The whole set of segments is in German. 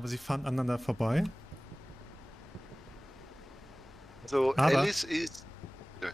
Aber sie fahren aneinander vorbei. So, Aber- Alice ist. Wir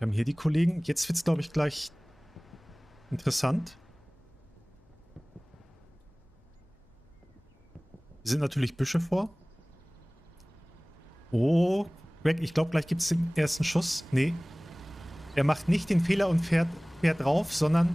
haben hier die Kollegen. Jetzt wird es, glaube ich, gleich interessant. Hier sind natürlich Büsche vor. Oh, Greg, ich glaube, gleich gibt es den ersten Schuss. Nee. Er macht nicht den Fehler und fährt, fährt drauf, sondern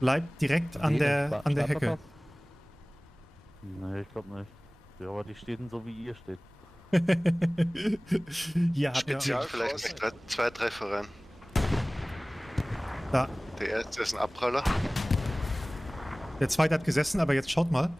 bleibt direkt an Nee, der, an der Hecke. Nee, ich glaube nicht. Ja, aber die stehen so, wie ihr steht. Hier hat er Spezial vielleicht mit drei, zwei Treffer rein. da. Der erste ist ein Abpraller. Der zweite hat gesessen, aber jetzt schaut mal.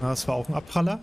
Das war auch ein Abpraller.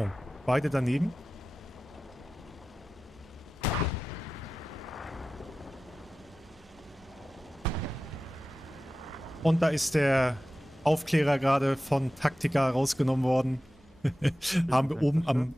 Oh, beide daneben. Und da ist der Aufklärer gerade von Taktika rausgenommen worden. Haben wir oben am,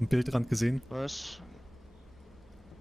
am Bildrand gesehen. Was?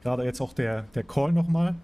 Gerade jetzt auch der, der Call nochmal.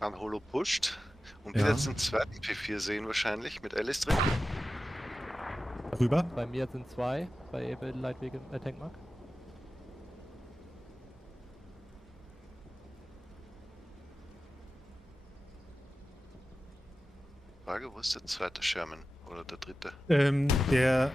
An Holo pusht. Und Ja. wir jetzt den zweiten P4 sehen wahrscheinlich mit Alice drin. Rüber. Bei mir sind zwei, bei Able Leitwege äh, Tankmark. Frage, wo ist der zweite Sherman? Oder der dritte? Ähm, der,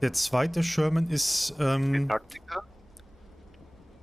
der zweite Sherman ist, ähm, Taktiker?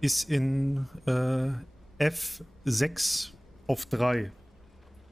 ist in äh, F6 auf 3.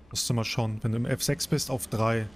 Musst du mal schauen. Wenn du im F6 bist, auf 3.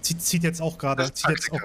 Zieht, zieht jetzt auch gerade. Zieht jetzt auch.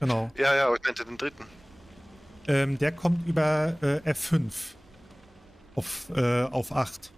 Genau. Ja, ja, aber ich meinte den dritten. Ähm, der kommt über äh, F5. Auf, äh, auf 8.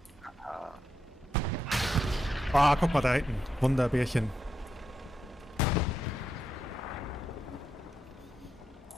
Ah, guck mal da hinten. Wunderbärchen.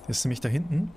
Der ist nämlich da hinten.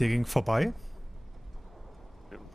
Der ging vorbei.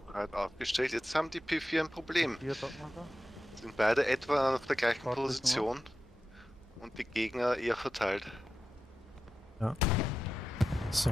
Breit aufgestellt. Jetzt haben die P4 ein Problem. Hier, dort mal da. Sind beide etwa auf der gleichen Warte, Position. Und die Gegner eher verteilt. So.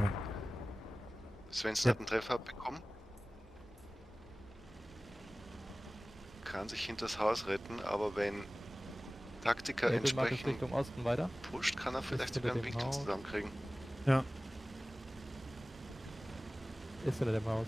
Svensson Ja. hat einen Treffer abbekommen. Kann sich hinters Haus retten, aber wenn Taktiker ist entsprechend Richtung Osten weiter. pusht, kann er vielleicht hinter sogar einen Winkel Haus. zusammenkriegen. Ja. Ist hinter dem Haus.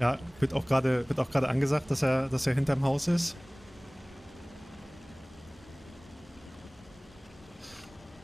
Ja, wird auch gerade wird auch gerade angesagt, dass er, dass er hinterm Haus ist.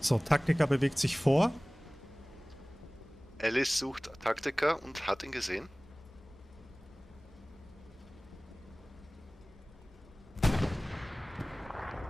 So, Taktiker bewegt sich vor. Alice sucht Taktiker und hat ihn gesehen.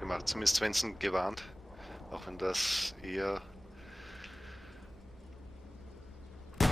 Gemacht, zumindest Svensson gewarnt. Auch wenn das eher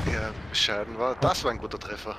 eher bescheiden war. Das war ein guter Treffer.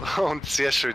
Und sehr schön.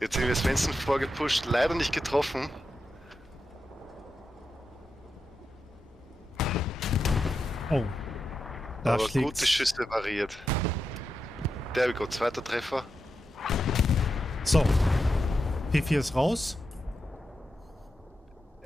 Jetzt sehen wir Svensson vorgepusht, leider nicht getroffen. Oh. Da aber schlägt gute Schüsse variiert. Der we go, zweiter Treffer. So. P4 ist raus.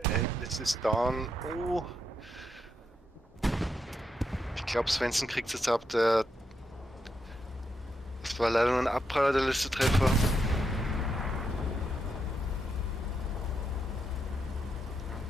Alice ist down. Oh. Ich glaube, Svensson kriegt jetzt ab. Der das war leider nur ein Abpraller, der letzte Treffer.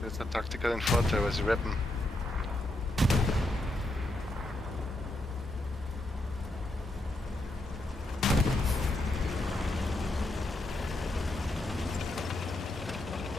Jetzt hat Taktiker den Vorteil, weil sie rappen.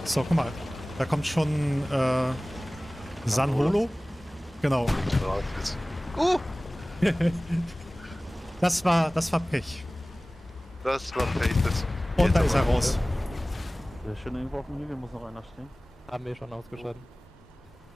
So, guck mal. Da kommt schon äh, Sanholo. Genau. Raus jetzt. Uh! Das war, das war Pech. Das war Pech. Das Und da ist er raus. Der ist schon irgendwo auf dem Hügel, muss noch einer stehen. Haben wir schon ausgeschaltet.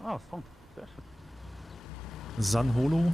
Ah, Strong. Sehr schön. Sanholo.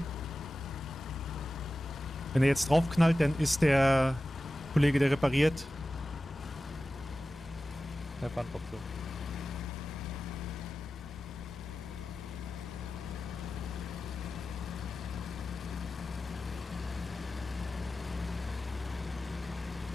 Wenn er jetzt draufknallt, dann ist der Kollege, der repariert. Der fand trotzdem.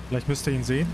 Vielleicht müsst ihr ihn sehen.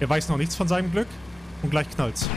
Er weiß noch nichts von seinem Glück und gleich knallt's.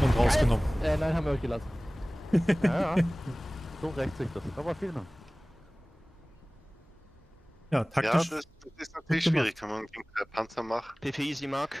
Und rausgenommen. Äh, nein, haben wir euch gelassen. Ja, ja. So rächt sich das. Aber vielen Dank. Ja, Ja, taktisch. das, das ist natürlich schwierig, wenn man gegen drei Panzer macht. PP Easy Mark.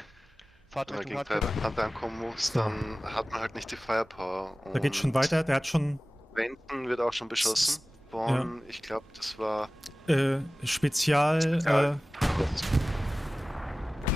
Fahrt Wenn man gegen drei. Panzer ankommen muss, dann hat man halt nicht die Firepower. da geht's schon weiter. Der hat schon Wenden wird auch schon beschossen von, ich glaube, das war äh, Spezial. Spezial.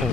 Äh,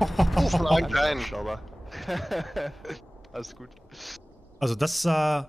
oh. von allen kleinen. Sauber. Alles gut. Also das sah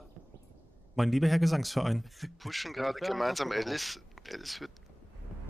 mein lieber Herr Gesangsverein. Pushen gerade Ja, gemeinsam. das Alice, Alice wird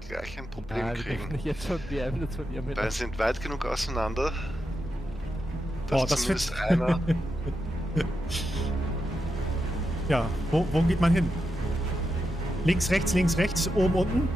gleich ein Problem wir kriegen. jetzt schon die Evidence von ihr mit. Beide sind weit genug auseinander. Dass Oh, das wird- zumindest einer. Ja, wo, wo geht man hin? Links, rechts, links, rechts, oben, unten?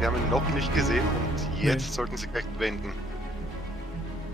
Wir haben ihn noch nicht gesehen und jetzt Nee. sollten sie gleich wenden.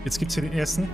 Jetzt gibt's hier den ersten.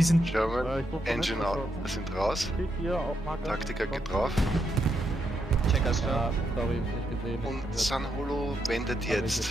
Die sind. German Äh, Engine out. Wir sind raus. Taktiker geht drauf. Checker ist Ja, sorry, nicht gesehen. Und San Holo wendet jetzt.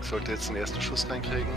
Sollte jetzt den ersten Schuss reinkriegen.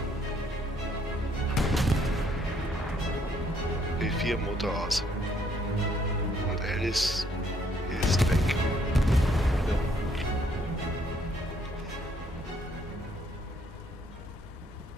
P4 Motor aus. Und Alice ist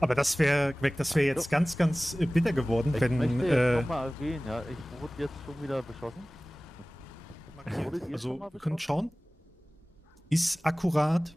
Aber das wäre das wäre jetzt ganz, ganz äh, bitter geworden, Ich wenn. möchte jetzt Äh, nochmal erwähnen, ja, ich wurde jetzt schon wieder beschossen. Ihr also, wir können schauen. Ist akkurat.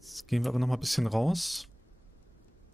Jetzt gehen wir aber noch mal ein bisschen raus.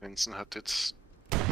Benson hat jetzt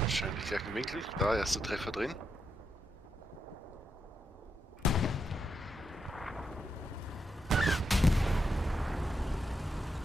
wahrscheinlich gleich einen Winkel. Da, erster Treffer drin.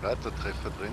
Zweiter Treffer drin.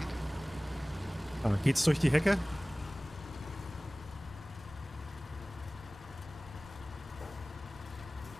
Ah, geht's durch die Hecke?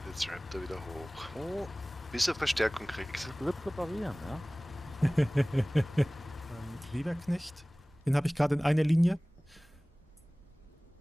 Jetzt rappt er wieder hoch. Oh, Bis er Verstärkung kriegt. dritt reparieren, ja. Leberknecht. Den habe ich gerade in einer Linie.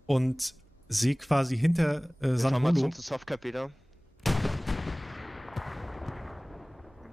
Und sehe quasi hinter äh, Wir San fahren mal zu Holo. uns ins Softcap wieder.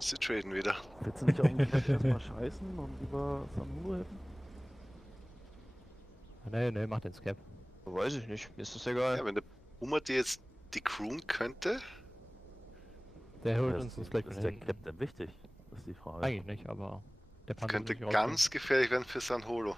Sie traden wieder. Willst du nicht auch erstmal scheißen und über Samuel helfen? Nee, nee, mach den Scap. Weiß ich nicht. Mir ist das egal. Ja, wenn der Boomer dir jetzt die crewen könnte, Der holt Ja, uns das vielleicht ist der hin. Captain wichtig? Das ist die Frage. Eigentlich nicht, aber der Panzer könnte ganz gefährlich werden für San Holo.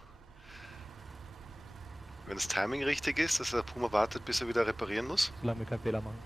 Wenn das Timing richtig ist, dass der Puma wartet, bis er wieder reparieren muss. Solange wir keinen Fehler machen.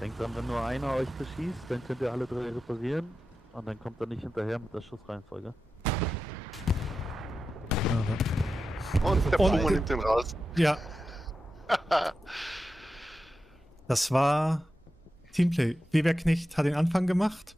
Denkt dran, wenn nur einer euch beschießt, dann könnt ihr alle drei reparieren. Und dann kommt er nicht hinterher mit der Schussreihenfolge. Und der Puma nimmt den raus. Ja. Das war Teamplay. Weberknecht hat den Anfang gemacht.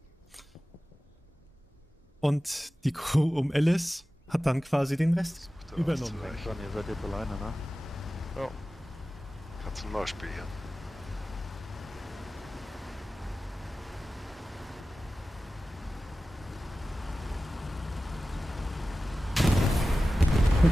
Und die Crew um Alice hat dann quasi den Rest übernommen. Ihr seid jetzt alleine, ne? Katz- und Maus-Spiel hier.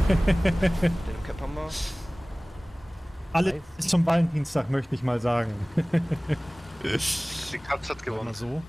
Den Cap haben wir. Alle bis zum Valentinstag, möchte ich mal sagen. Die Katz hat Mal gewonnen. so.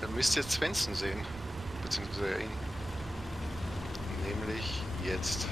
Dann müsst ihr Svensson sehen. Beziehungsweise ihn. Nämlich jetzt.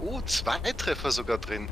Oh, zwei Treffer sogar drin.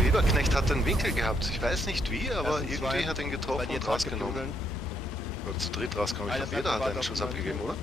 Weberknecht hat einen Winkel gehabt. Ich weiß nicht wie, aber irgendwie zwei. hat ihn getroffen und rausgenommen. Oder zu dritt rausgenommen. Ich glaube, jeder hat einen Schuss abgegeben, oder?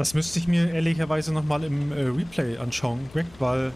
Das müsste ich mir ehrlicherweise nochmal im äh, Replay anschauen, Greg, weil.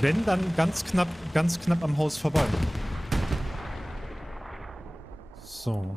Wenn, dann ganz knapp, ganz knapp am Haus vorbei. So.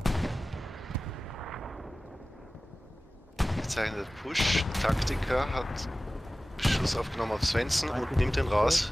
Gezeichneter Push. Taktiker hat Schuss aufgenommen auf Svensson und nimmt ihn raus.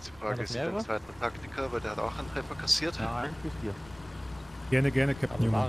Sie Frage ist der mehrere? zweite Taktiker, weil der hat auch einen Treffer kassiert. Ja. Gerne, gerne, Captain Newman.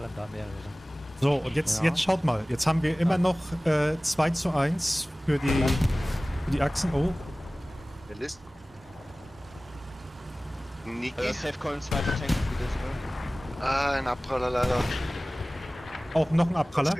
So, und jetzt, Ja. jetzt schaut mal. Jetzt haben wir immer noch äh, 2 zu 1 für die, für die Achsen. Oh, Wer ist? Niki. Äh, Safe Call, zweiter Tank. wie das, ne? Ah, ein Abpraller leider. Auch noch ein Abpraller.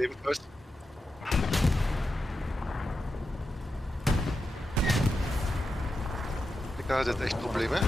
Der hat jetzt echt Probleme.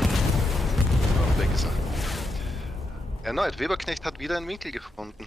Erneut, Weberknecht hat wieder einen Winkel gefunden.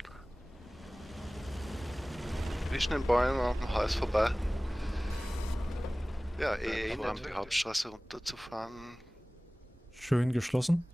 Zwischen den Bäumen und dem Haus vorbei. Ja, eh in die Hauptstraße runterzufahren. Schön geschlossen.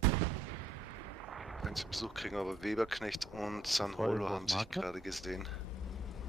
Wenn sie Besuch kriegen, aber Weberknecht und San Holo haben sich Marke? gerade gesehen.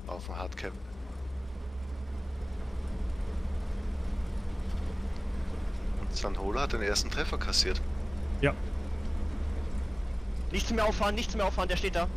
Auf dem Hardcap. Und San Holo hat den ersten Treffer kassiert. Ja, Nichts mehr auffahren, nichts mehr auffahren, der steht da.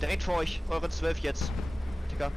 Direkt vor euch, eure 12 jetzt. Digga.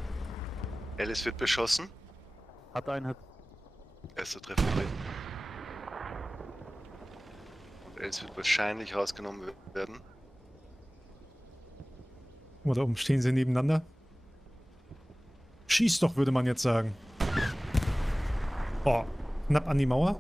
Alice wird beschossen. Hat einen, hat Erster Treffer drin. Und Alice wird wahrscheinlich rausgenommen werden. Oder oben stehen sie nebeneinander. Schieß doch, würde man jetzt sagen. Oh, knapp an die Mauer.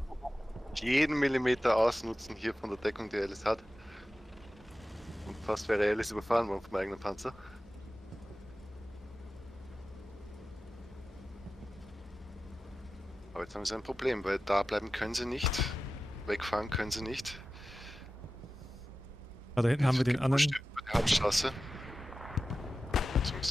Jeden Millimeter ausnutzen hier von der Deckung, die Alice hat. Und fast wäre Alice überfahren worden vom eigenen Panzer. Aber jetzt haben sie ein Problem, weil da bleiben können sie nicht. Wegfahren können sie nicht. Ah, da hinten haben wir den anderen. Die Hauptstraße.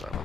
Einer.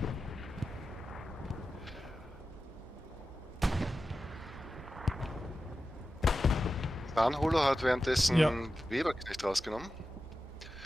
Bahnholo hat währenddessen Ja. Weberknecht rausgenommen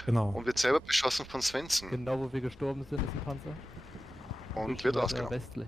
Genau. und wird selber beschossen von Svensson Genau wo wir gestorben sind, ist ein Panzer. und Bisschen wird weiter rausgenommen. westlich.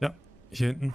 Ja, hier hinten.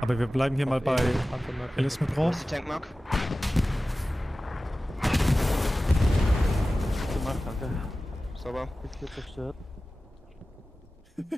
Aber wir bleiben hier mal Auf bei Panzer Merkel. Alice mit drauf. Tankmark? Sauber. Ist hier zerstört.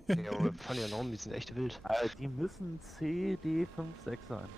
Ja, aber wir fahren ja noch, die sind echt wild. Äh, die müssen CD56 sein.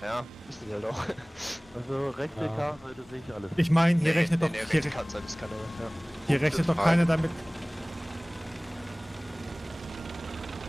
Ja, wissen die halt auch. Also rechte Ja. K-Seite sehe ich alles. Ich meine, hier rechnet doch, Nee, nee, hier, rechte Katze, das kann er, ja. hier rechnet doch keiner damit.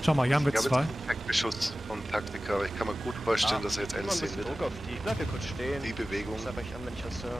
Schau mal, hier haben wir Ich habe zwei. Taktbeschuss von Taktiker, aber ich kann mir gut vorstellen, Ja, dass er jetzt Immer ein Alice sehen wird. Druck auf die. Bleib hier kurz stehen. Die Bewegung. Ich sag euch an, wenn ich was höre.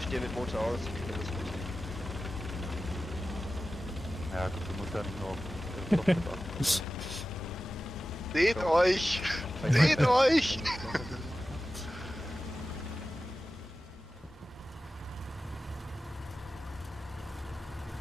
Ich stehe mit Motor aus. Ich krieg das mit. Ja gut, du musst ja nicht nur auf den Kopf achten. Seht euch! Seht euch!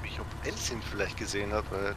Ich ob ihn vielleicht gesehen hat, weil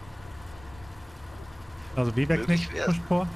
Also wär's. pusht vor.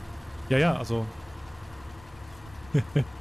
Ja, ja, also.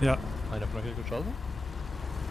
ja, Einer von euch hat geschossen?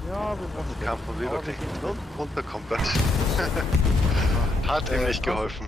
Ja, wir brauchen der kam von Weberknecht und runter kommt er. Hat ihm Äh, nicht geholfen.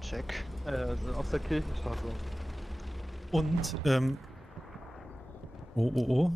Check. Äh, also auf der Kirchenstraße. und, ähm. Oh, oh, oh.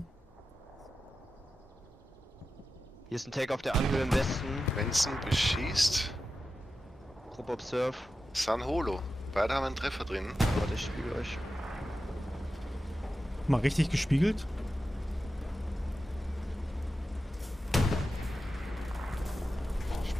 Hier ist ein Take auf der Anhöhe im Westen. Benson beschießt Gruppe Observe. San Holo. Beide haben einen Treffer drin. Warte, ich spiele euch. Mal richtig gespiegelt.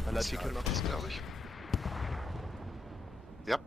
Relativ Spezial, noch. glaube ich. Ja.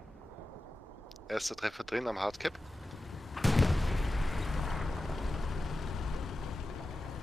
Erster Treffer drin am Hardcap.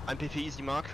Ein PP Easy Mark.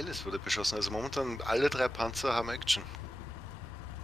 Alice wurde beschossen. Also momentan alle drei Panzer haben Action.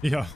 Ja.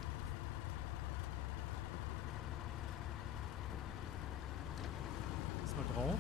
Ist mal drauf.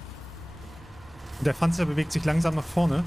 Und der Panzer bewegt sich langsam nach vorne.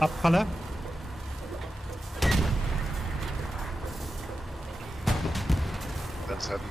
Abpraller.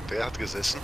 Der hat gesessen.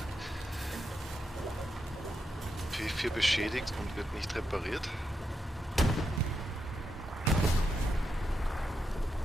4 beschädigt und wird nicht repariert.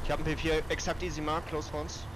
Ich habe einen P4 exakt easy mark, close fronts.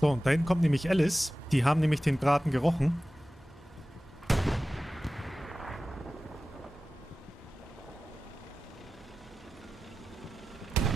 So, und dahin kommt nämlich Alice. Die haben nämlich den Braten gerochen.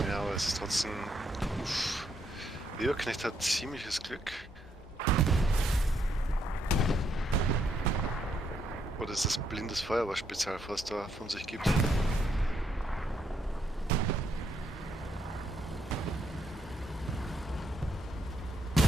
Ja, aber es ist trotzdem... Uff. Leoknecht hat ziemliches Glück. Oder ist das blindes Feuerwehr-Spezial, was da von sich gibt?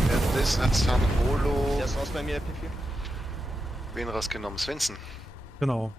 Währenddessen hat San Holo Der ist raus bei mir, P4. wen rausgenommen? Svensson. Genau.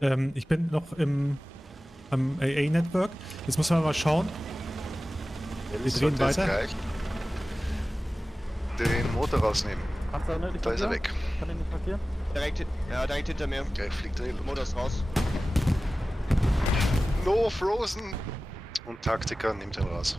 Ähm, ich bin noch im am AA-Network. Jetzt muss man mal schauen. Wir drehen weiter. gleich den Motor rausnehmen. Nördlich Da ist er weg. Kann ich nicht markieren? Direkt, hin- ja, direkt hinter mir. Gleich fliegt er Luft. Motor ist raus. No Frozen! Und Taktiker nimmt ihn raus.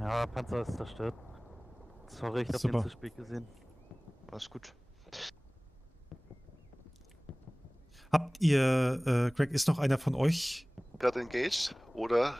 Ja, Panzer ist zerstört. Sorry, ich hab Super. den zu spät gesehen. Alles gut. Habt ihr, äh, Greg, ist noch einer von euch? Gerade engaged oder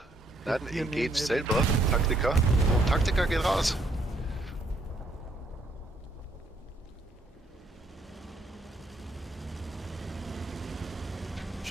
nein, engaged selber, Taktiker. Und Taktiker geht raus.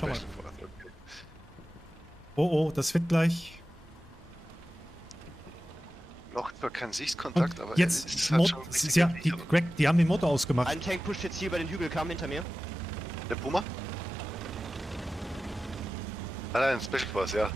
Schau mal. Oh, oh, das wird gleich. Noch zwar kein Sichtkontakt, Und aber jetzt, es Mo hat schon ja, die. Greg, die haben den Motor ausgemacht. Ein Tank pusht jetzt hier über den Hügel, kam hinter mir. Der Puma? Ah nein, Special Force, ja.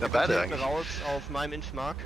Ja, beide eigentlich. raus auf meinem Inf-Mark.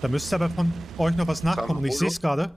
Da müsste aber von euch noch was nachkommen. Und ich sehe es gerade.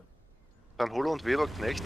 Dann Holo und Weberknecht.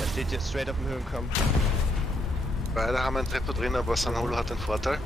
Der steht jetzt straight auf dem Höhenkamm. Beide haben einen Treffer drin, aber San Holo hat den Vorteil.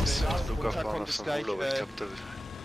Aus Aus Luca runter fahren kommt auf San Holo, aber ich äh, glaube, da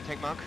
Tankmark.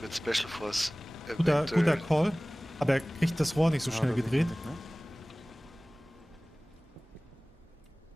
wird Special Force Guter, guter Call. Aber er kriegt das Rohr nicht so schnell gedreht. nicht, ne?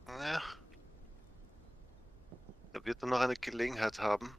Ja. Da wird er noch eine Gelegenheit haben.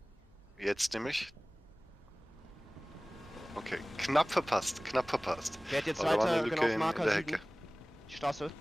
Jetzt nämlich. Okay, knapp verpasst, knapp verpasst. Fährt jetzt Aber weiter, genau in, Marker in der. Hecke. Die Straße.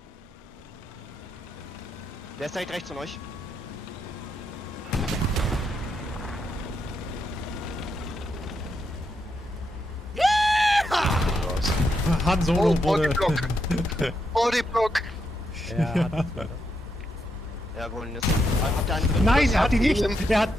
Der ist direkt rechts von euch. Han Solo Oh. Bodyblock! Bodyblock! Ja, hat. Ja, einen drin? Nein, er hat ihn nicht. Er hat.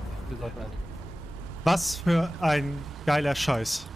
Was für ein geiler Scheiß.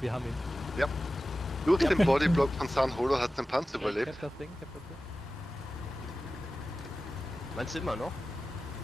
Wir haben ihn. Durch den Bodyblock von San Holo hat den Panzer Ich überlebt. hab das Ding, ich hab das Ding. Meinst du immer noch?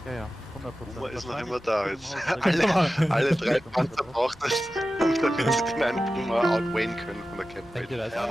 Ja, ja, 100 Prozent. Puma ist noch immer da jetzt. Guck mal. Alle, alle drei Panzer braucht es, damit sie den einen Puma outwayen können von der Cap Denkt ihr, da ist Ja.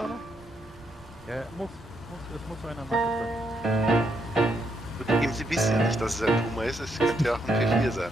Ja, ja, muss, muss, es muss einer Marke Eben, sie wissen ja nicht, dass es ein Puma ist, es könnte ja auch ein P4 sein.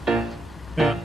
Ja.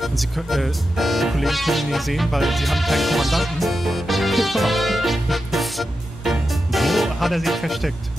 Und Sie können, äh, die Kollegen können ihn nicht sehen, weil sie haben keinen Kommandanten. Wo hat er sich versteckt?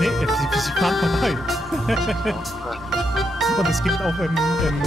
Nee, sie, sie fahren vorbei. Und es gibt auch im, im äh,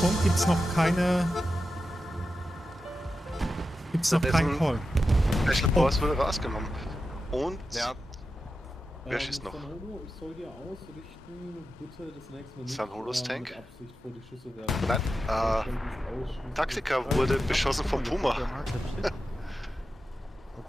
Funk gibt's noch keine. Gibt's noch keinen Call. Special Force wurde rausgenommen. Und Ja. Wer schießt noch? San Holo, ich soll hier ausrichten, bitte das nächste Mal nicht San Holos Tank? Absicht vor die Schüsse werfen. nein, äh. Taktiker wurde beschossen vom Puma.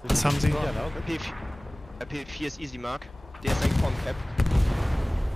Das haben sie. Ja, laut. P4, äh, P4 ist Easy Mark. Der ist direkt vom Cap.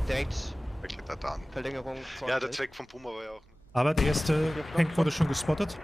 Direkt. Er klettert an. Verlängerung. 20. Ja, der Zweck vom Puma war ja auch. Aber der erste Hank wurde schon gespottet.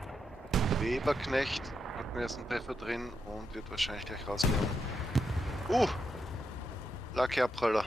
Weberknecht hat mir jetzt einen Pfeffer drin und wird wahrscheinlich gleich rausgenommen. Uh! Lucky Abpraller.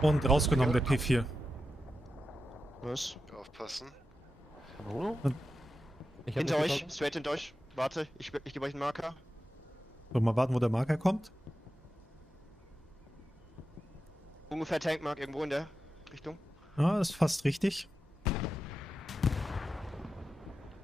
Und rausgenommen der P4. Was? Aufpassen. Hallo? Hinter euch, straight hinter euch. Warte, ich, ich gebe euch einen Marker. So, mal warten, wo der Marker kommt. Ungefähr Tankmark irgendwo in der Richtung. Ah, ist fast richtig.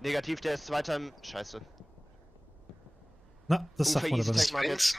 Negativ, der ist zweiter im... Scheiße. Na, das sagt man aber nicht.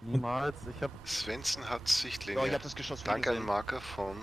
Niemals. Ich hab, Svensson hat Ja, ich Sichtlinie. hab das Geschoss Danke an Marker von,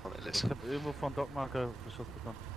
von Alice. ich hab irgendwo von Dogmarker Beschuss bekommen.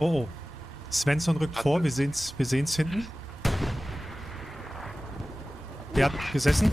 Oh, oh. Svensson rückt Hat- vor, wir sehen's, wir sehen's hinten. Der hat gesessen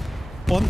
und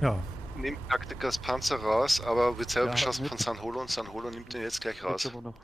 ja, Nimmt Taktikers Panzer raus, aber wird selber Ja, beschossen mit- von San Holo und San Holo nimmt ihn jetzt gleich raus. aber noch.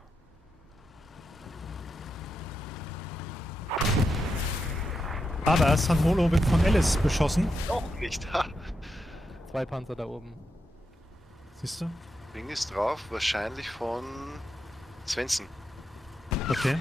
aber San Holo wird von Alice beschossen. Auch nicht. Ha. Zwei Panzer da oben. Siehst du? Ding ist drauf, wahrscheinlich von Svensson. Okay.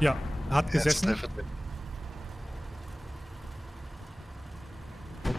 Ja, hat gesessen. Treffer. Oh.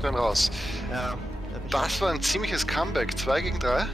Dann raus. Ja. Das war ein ziemliches Comeback. 2 gegen 3.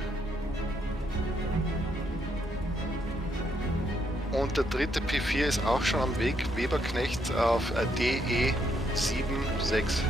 Und der dritte P4 ist auch schon am Weg. Weberknecht auf äh, DE 76.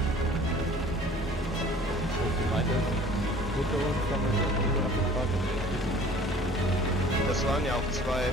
Und meinte, hinter uns haben wir. Das waren ja auch zwei.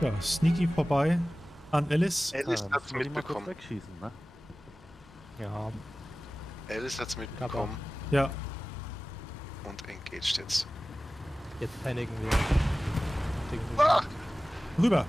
Ja, sneaky vorbei an Alice. Alice Ah, hat's mitbekommen. wegschießen, ne? Ja, Alice hat's mitbekommen Ja, und engaged jetzt. jetzt paniken wir. Ah! rüber.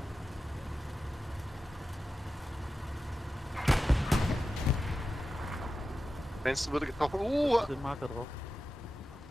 Svensson wurde getroffen. Uh, Den Marker drauf.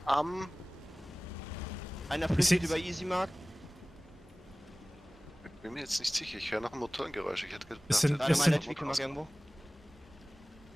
am. Einer Ich flüchtet seh's. über Easy Mark. Ich bin mir jetzt nicht sicher. Ich höre noch ein Motorengeräusch. Ich hätte gedacht, Es sind- es sind- irgendwo.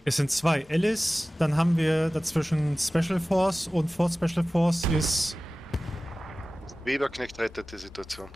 Es sind zwei. Alice, dann haben wir dazwischen Special Force und vor Special Force ist. Weberknecht rettet die Situation.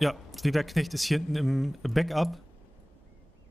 Ja, Weberknecht ist hier hinten im Backup.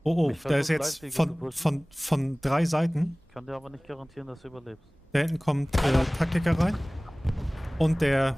Oh, oh, Ich da ist jetzt von, zu von, von drei Seiten. Kann dir aber nicht garantieren, dass du überlebst. Da hinten kommt äh, Taktiker rein. Und der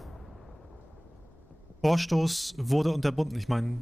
Vorstoß wurde unterbunden. Ich meine,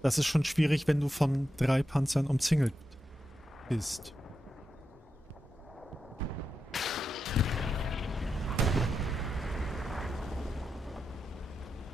das ist schon schwierig, wenn du von drei Panzern umzingelt bist.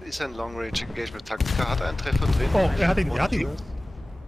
Ist ein Long Range Engagement. Taktiker hat einen Treffer drin. Oh, er hat ihn, er hat ihn.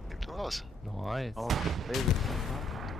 Nimmt ihn raus. Nice. Oh,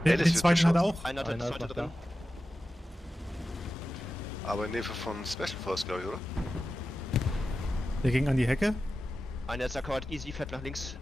David. Den, zweiten hat er auch. Einer hat Einer das ist zweite noch drin. Aber in Nähe von Special Force, glaube ich, oder? Der ging an die Hecke. Einer ist akkord easy, fährt nach links.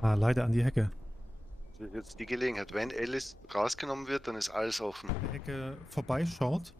Ah, leider an die Hecke. Das ist jetzt die Gelegenheit. Wenn Alice rausgenommen wird, dann ist alles offen. Die Hecke vorbeischaut.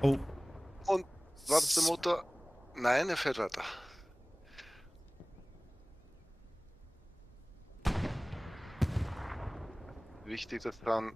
Oh. Und war das der Motor? Nein, er fährt weiter. Wichtig, dass dann,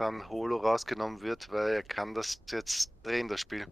dann Holo rausgenommen wird, weil er kann das jetzt drehen, das Spiel.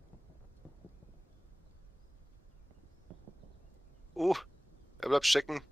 Oh, er bleibt stecken.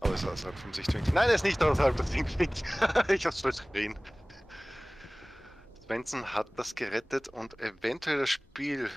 Aber er ist außerhalb vom Sichtwinkel. Nein, er ist nicht außerhalb des Sichtwinkels. ich hab's verschrien. Svensson hat das gerettet und eventuell das Spiel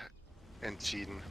entschieden.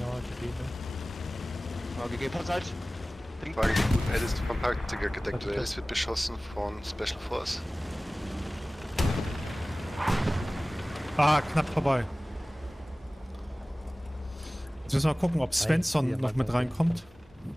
Ja, ich stehe. Ja, gegebenenfalls halt. Frage, wie gut Alice von Taktiker gedeckt wird. Taktiker. Alice wird beschossen von Special Force. Ah, knapp vorbei. Jetzt müssen wir mal gucken, ob Svensson hier noch mit reinkommt.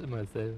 Immer dasselbe.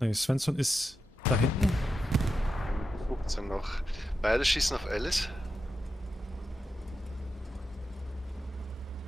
Nee, Svensson ist da hinten. 15 noch. Beide schießen auf Alice.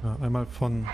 Ja, einmal von.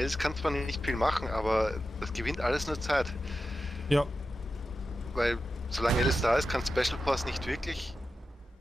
Alice kann zwar nicht viel machen, aber das gewinnt alles nur Zeit. Ja, Weil solange Alice da ist, kann Special Force nicht wirklich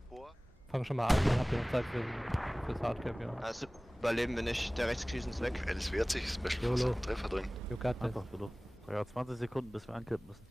vor. Fang schon mal an, dann habt ihr noch Zeit für, fürs Hardcap, ja. Also, Überleben wir nicht, der Rechtskriesen ist weg. Alice wehrt sich, Special Force YOLO. hat einen Treffer drin. You got this. Einfach genug. Ja, 20 Sekunden, bis wir ankippen müssen.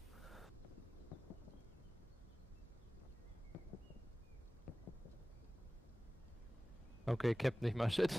Okay, Captain, nicht mal shit.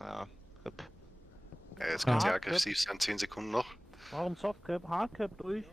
Ja, RIP. Ja, jetzt kann sie aggressiv sein, 10 Sekunden noch. Warum Softcap? Hardcap durch?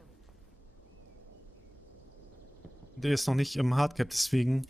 Der ist noch nicht im Hardcap, deswegen.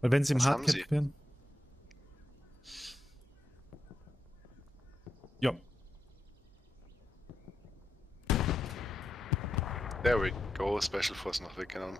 Weil wenn sie im Was haben Hardcap sie? wären. Ja, There we go, Special Force noch weggenommen.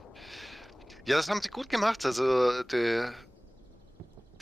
Ja, das haben sie gut gemacht. Also die,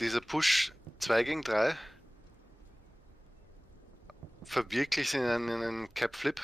dieser Push 2 gegen 3 verwirklicht in einen, in einen Cap Flip.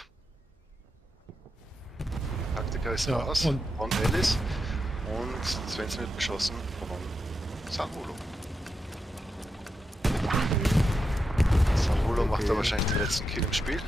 Taktika ist Ja, raus und- von Alice und 20 wird beschossen von Sahulo. Sahulo macht da wahrscheinlich den letzten Kill im Spiel.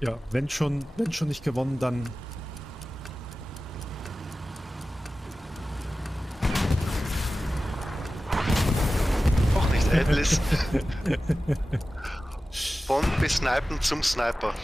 ja, wenn schon, wenn schon nicht gewonnen, dann Auch nicht Alice. Von Besnipen zum Sniper.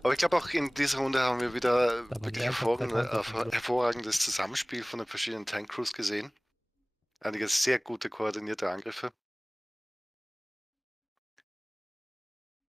Aber ich glaube auch in dieser Runde haben wir wieder man wirklich hervorragendes Zusammenspiel von den verschiedenen Tank Crews gesehen. Einige sehr gute koordinierte Angriffe.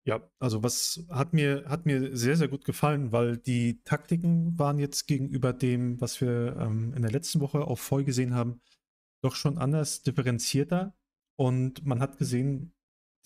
Ja, also was hat mir, hat mir sehr, sehr gut gefallen, weil die Taktiken waren jetzt gegenüber dem, was wir ähm, in der letzten Woche auf voll gesehen haben, doch schon anders differenzierter. Und man hat gesehen,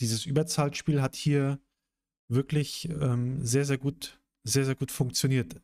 dieses Überzahlspiel hat hier wirklich ähm, sehr, sehr gut, sehr, sehr gut funktioniert.